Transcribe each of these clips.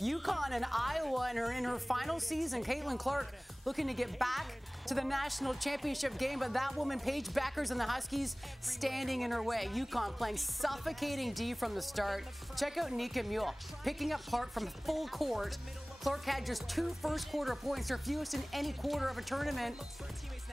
UConn and Iowa and are in her final season. Caitlin Clark looking to get back to the national championship game, but that woman, Paige Bueckers and the Huskies, standing in her way. UConn playing suffocating D from the start. Check out Nika Mühl picking up Clark from full court. Clark had just two first quarter points, her fewest in any quarter of a tournament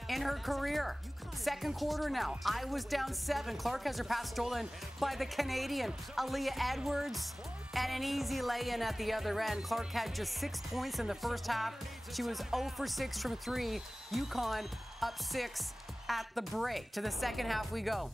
in her career. Second quarter now, I was down seven. Clark has her pass stolen by the Canadian Aaliyah Edwards and an easy lay-in at the other end. Clark had just six points in the first half. She was 0 for 6 from three. UConn up six at the break. To the second half we go.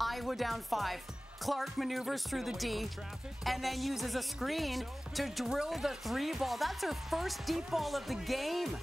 Iowa down five. Clark maneuvers through the D and then uses a screen to drill the three ball. That's her first deep ball of the game.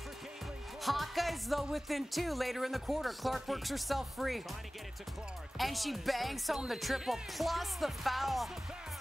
Though, within two later in the quarter. Clark works herself free. And she bangs home the triple, plus the foul.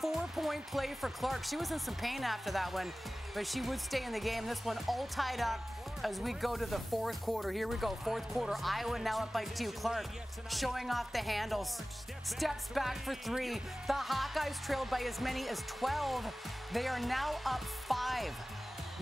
Four point play for Clark. She was in some pain after that one, but she would stay in the game. This one all tied up as we go to the fourth quarter. Here we go, fourth quarter. Iowa now up by two. Clark showing off the handles. Steps back for three. The Hawkeyes trailed by as many as 12. They are now up five.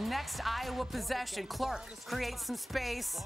Next Iowa possession. Clark creates some space.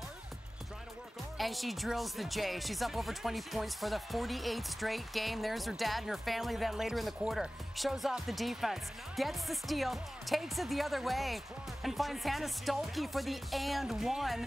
And she drills the J. She's up over 20 points for the 48th straight game. There's her dad and her family then later in the quarter. Shows off the defense. Gets the steal. Takes it the other way. And finds Hannah Stuelke for the and one.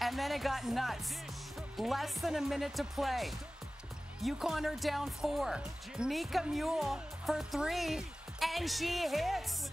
And then it got nuts. Less than a minute to play. UConn are down four. Nika Mühl for three. And she hits.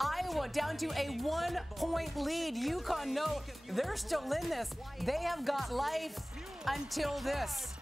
Iowa down to a one point lead. UConn, no, they're still in this. They have got life until this.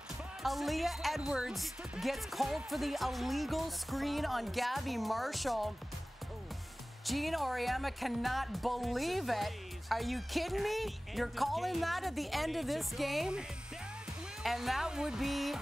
Aaliyah Edwards gets called for the illegal screen on Gabby Marshall. Geno Auriemma cannot believe it. Are you kidding me? You're calling that at the end of this game? And that would be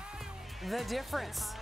the difference.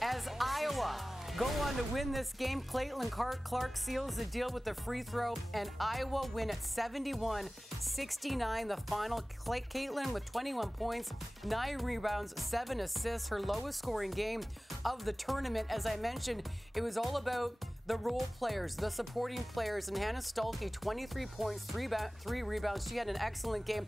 As Iowa go on to win this game. Caitlin Clark seals the deal with the free throw, and Iowa win at 71 69. The final. Caitlin with 21 points, nine rebounds, seven assists, her lowest scoring game of the tournament. As I mentioned, it was all about the role players, the supporting players, and Hannah Stuelke, 23 points, three, three rebounds. She had an excellent game.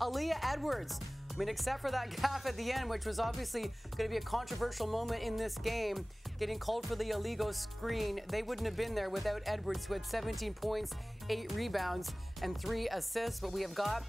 Aaliyah Edwards. I mean, except for that gaffe at the end, which was obviously going to be a controversial moment in this game, getting called for the illegal screen. They wouldn't have been there without Edwards, who had 17 points, eight rebounds, and three assists. But we have got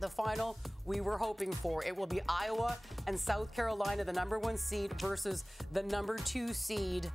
the final we were hoping for. It will be Iowa and South Carolina, the number one seed, versus the number two seed.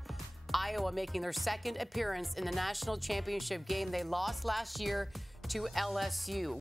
Iowa making their second appearance in the national championship game. They lost last year to LSU.